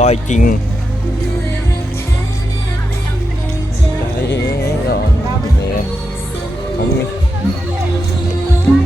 รอยจริงใช่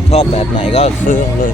ชอบแบบไหนก็ซื้อเอาเลย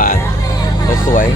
อนุบาสวย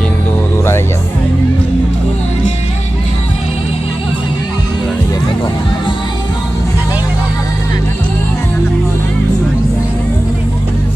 จริงดูดูรายละเอียดรายละเอียดไม่ต้อง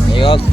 นี่ก็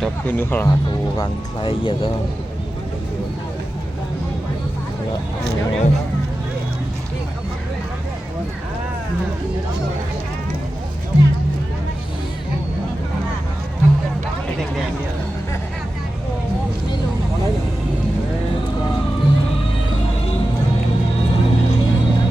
จะขึ้นขนาดดูกันรายละเอียดแล้ว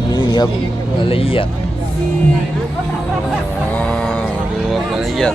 นี่ครับรายละเอียดอ๋อดูรายละเอียด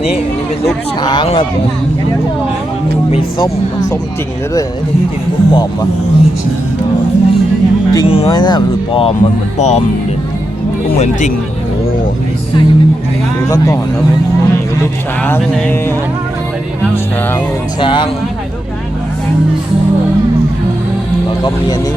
นนี้อันนี้เป็นรูปช้างครับ มีส้มส้มจริงด้วยด้วยอันนี้จริงรูปปลอมปะจริงไหมนะหรือปลอมมันเหมือนปลอมดิก็เหมือนจริง โอ้ดูซะก่อนครับนี่เป็นรูปช้างเลยช้างช้างแล้วก็มีอันนี้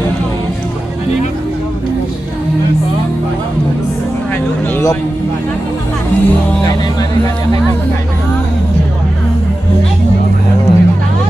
อันนี้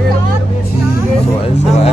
ก็สวยสวย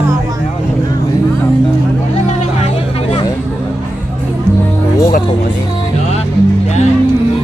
โอ้กระทงอันนี้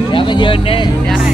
เดี๋ยวก็ยืนนี่เดี๋ยวให้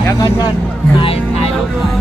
เดี๋ยวก็จะถ่ายถ่ายรูปด้วย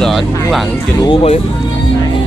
คุดเหรอข้างหลังจะรู้ไป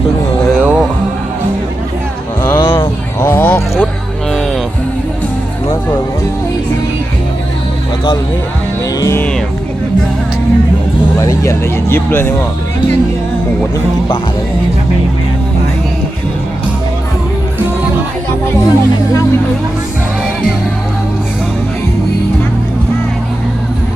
เพิ่งแล้วอ๋ออ๋อคุดเออเนื้อสวยมากแล้วก็นี่นี่โอ้โหรายละเอียดละเอียดยิบเลยนี่มั้งโอ้โหนี่มันกี่บาทเลยเนี่ย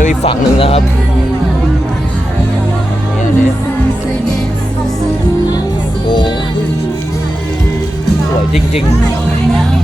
ดูอีกฝั่งหนึ่งนะครับนี่อันนี้โอ้สวยจริง ๆ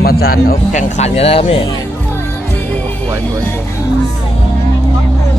กรรมการเอาแข่งขันกันนะครับนี่สวยสวยสวย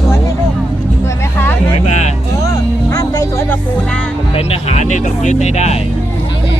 สวยไหมลูกสวยไหมคะสวยมากเออห้ามใจสวยกว่าปูนะเป็นทหารนี่ต้องยึดให้ได้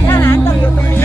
ทหารต้องอยู่ตรงนี้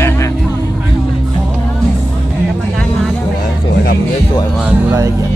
กรรมการมาแล้วสวยสวยครับนี่สวยมากดูรายละเอียดดู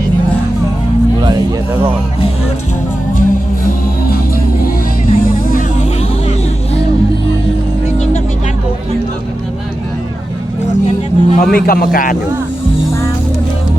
เขามีกรรมการอยู่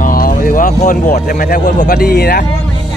อ๋อหมายถึงว่าคนโหวตใช่ไหมถ้าคนโหวตก็ดีนะ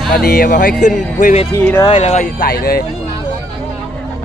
ก็ดีมาให้ขึ้นเวทีเลย แล้วก็ใส่เลย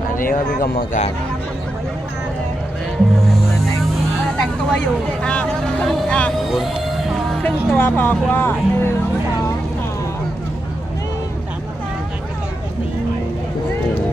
อันนี้ก็มีกรรมการ แต่งตัวอยู่อะอะขอบคุณครึ่งตัวพอครัวหนึ่งสองสา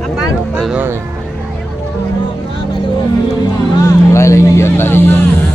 มไปด้วยรายละเอียดรายละเอียด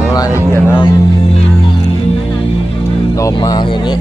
โอ้รายละเอียดนะครับต่อมาอย่างนี้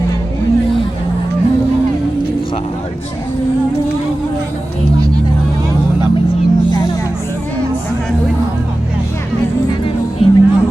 ขาว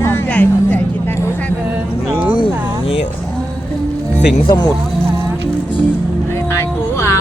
หอมใหญ่หอมใหญ่กินได้โอ้ใช่เป็นสองนี่สามนี่สิงสมุทรถ่ายกูเอา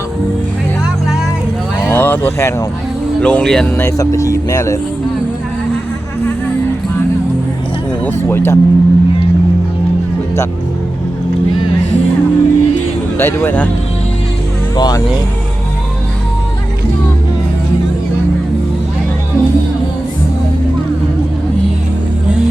ไม่ลอกเลยอ๋อ ตัวแทนของโรงเรียนในสัตหีบแน่เลย้สวยจัด สวยจัด ได้ด้วยนะก้อนนี้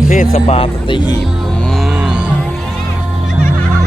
เทศบาลสัตหีบอืม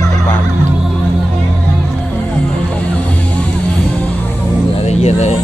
เทศบาลรายละเอียดเลย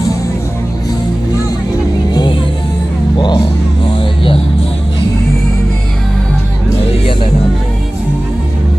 โอ้โหรา อียดเลยนะครับ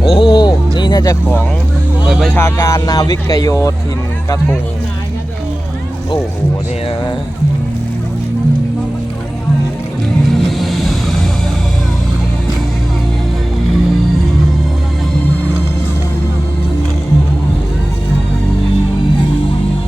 โอ้โห นี่น่าจะของหน่วยประชาการนาวิกโยธินกระทง โอ้โห นี่นะ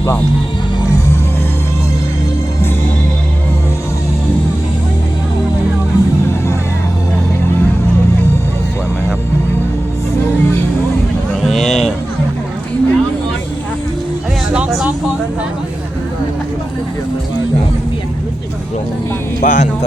รอบ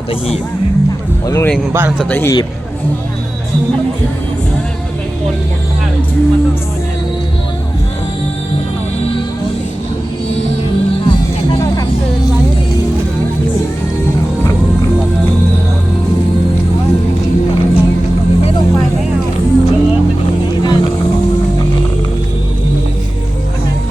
สัตหีบโอ้ยโรงเรียนบ้านสัตหีบ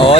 อ๋อ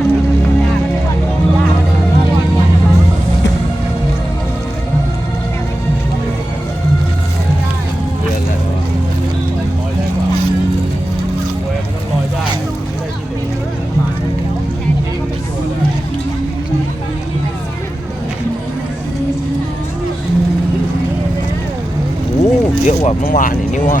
ว่าเมื่อวานนี่นี่ว่า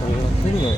อ๋อคุณขึ้นเล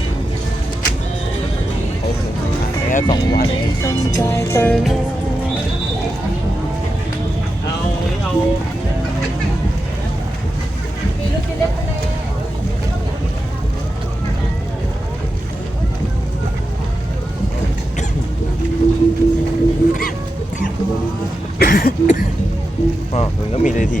อ๋อมันก็มีเลยที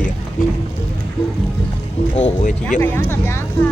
โอ้เวทีเยอะย่างตับย่างค่ะ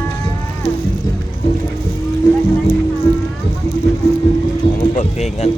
มาเปิดเพลงกัน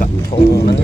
กับทงนั้น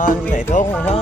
านไม่ทงทาน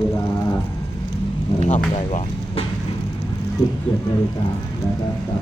เวลาทำไรวะ17นาฬิกานะครับกับ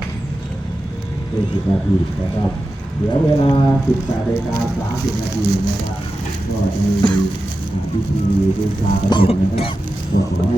40นาทีนะครับเดี๋ยวเวลา 18นาฬิกา30นาทีนะครับก็จะมีอ่าพิธีบูชาประสงนะครับก็ขอให้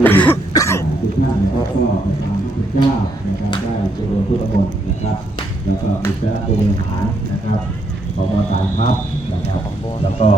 อ่าทุกท่านนะครับก็ตามที่พระเจ้านะครับได้เจริญพุทธมนต์นะครับแล้วก็มีคณะบริหารนะครับของประธานครับนะครับแล้วก็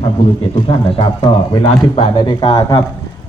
ท่านผู้มีเกียรติทุกท่านนะครับ ก็เวลา 18นาฬิกาครับ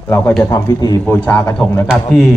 เราก็จะทำพิธีบูชากระทงนะครับที่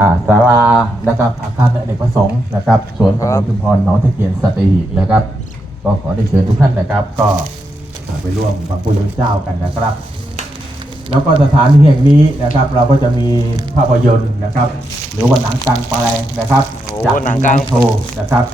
อ่าศาลานะครับอาคารอเนกประสงค์นะครับสวนของชุมพรหนองตะเคียนสัตหีบนะครับ ก็ขอได้เชิญทุกท่านนะครับ ก็อ่าไปร่วมพระพุทธเจ้ากันนะครับ แล้วก็สถานที่แห่งนี้นะครับ เราก็จะมีภาพยนตร์นะครับ หรือว่าหนังกลางแปลงนะครับโอ้จากหนังกลางโชว์นะครับ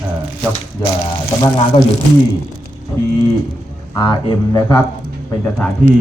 เอ่อจะเอ่อสำนักงานก็อยู่ที่ RM นะครับเป็นสถานที่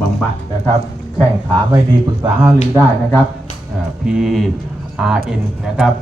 บำบัดนะครับ แข้งขาไม่ดีปรึกษาหารือได้นะครับเอ่อ PRN นะครับ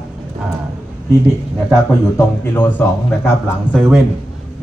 คลินิกนะครับก็อยู่ตรงกิโล2นะครับหลังเซเว่น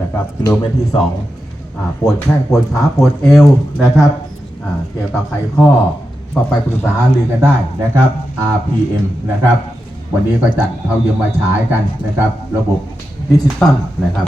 นะครับกิโลเมตรที่2อ่าปวดแข้งปวดขาปวดเอวนะครับเกี่ยวกับไขข้อก็ไปปรึกษาหารือกันได้นะครับ RPM นะครับ วันนี้ก็จัดเอาเยี่ยมมาฉายกันนะครับ ระบบดิจิตอลนะครับ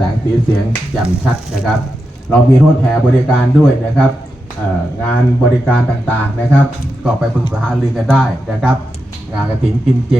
สงสีเสียงแจ่มชัดนะครับ เรามีรถแห่บริการด้วยนะครับงานบริการต่างๆนะครับ ก็ไปปรึกษาหารือกันได้นะครับ งานกระถิ่นกินเจ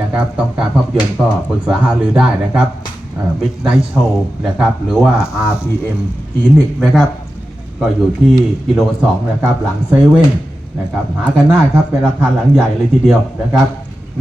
นะครับ ต้องการภาพยนตร์ก็ปรึกษาหารือได้นะครับบิ๊กไนท์โชว์นะครับ หรือว่า RPM Clinic นะครับ ก็อยู่ที่กิโล2นะครับ หลังเซเว่นนะครับ หากันได้ครับ เป็นอาคารหลังใหญ่เลยทีเดียวนะครับ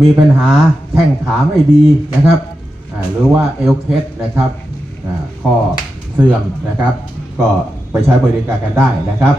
มีปัญหาแข้งขาไม่ดีนะครับ หรือว่าเอลเคสนะครับ ข้อเสื่อมนะครับ ก็ไปใช้บริการกันได้นะครับ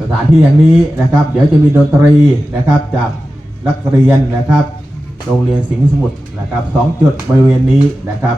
สถานที่อย่างนี้นะครับ เดี๋ยวจะมีดนตรีนะครับจากนักเรียนนะครับโรงเรียนสิงห์สมุทรนะครับสองจุดบริเวณนี้นะครับ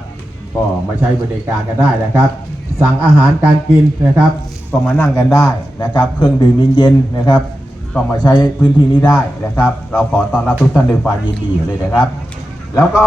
ก็มาใช้บริการกันได้นะครับ สั่งอาหารการกินนะครับ ก็มานั่งกันได้นะครับ เครื่องดื่มเย็นๆนะครับ ก็มาใช้พื้นที่นี้ได้นะครับ เราขอต้อนรับทุกท่านด้วยความยินดีเลยนะครับ แล้วก็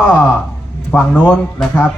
ฝั่งโน้นนะครับ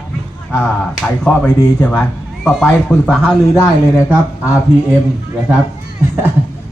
ไขข้อไม่ดีใช่ไหมก็ไปปรึกษาหารือได้เลยนะครับ RPM นะครับ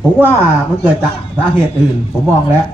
ผมว่ามันเกิดจากสาเหตุอื่น ผมมองแล้ว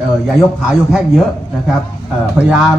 เอออย่ายกขายกแข้งเยอะนะครับพยายาม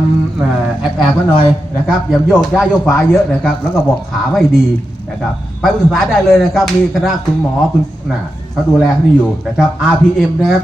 แอบแอบกันหน่อยนะครับอย่าโยกย้ายโยกฝาเยอะนะครับ แล้วก็บอกขาไม่ดีนะครับ ไปปรึกษาได้เลยนะครับ มีคณะคุณหมอคุณน่ะเขาดูแลที่อยู่นะครับ RPM นะครับ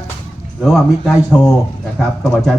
หรือว่ามิดไนโชนะครับก็มาใช้